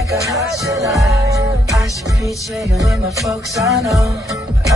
like a hot July. I should be chilling with my folks, I know,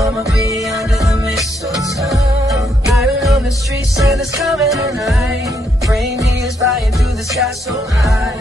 I'ma be under the mistletoe. I don't know the street, Santa's coming tonight. Reindeer's flying through the sky so high.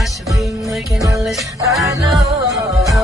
I should be making a list, I know.